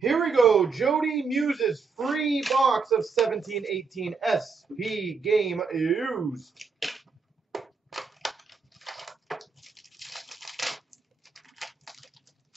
Here we go. Jody Muse's free box of 1718 SP game used.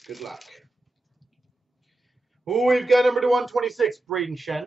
Good luck. Ooh, we've got number to 126, Brayden Schenn.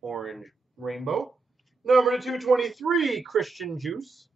Orange Rainbow. Number to 223, Christian Djoos.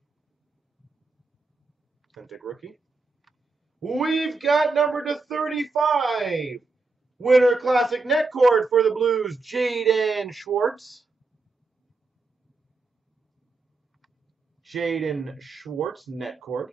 Authentic rookie. We've got number to 35, Winter Classic Net Cord for the Blues, Jaden Schwartz. Jaden Schwartz, Net Cord.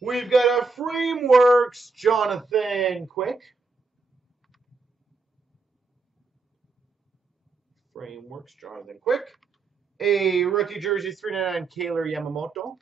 We've got a Frameworks, Jonathan Quick. Frameworks, Jonathan Quick. A rookie jersey, 399, Kailer Yamamoto.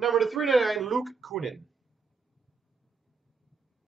Number to 399, Luke Kunin.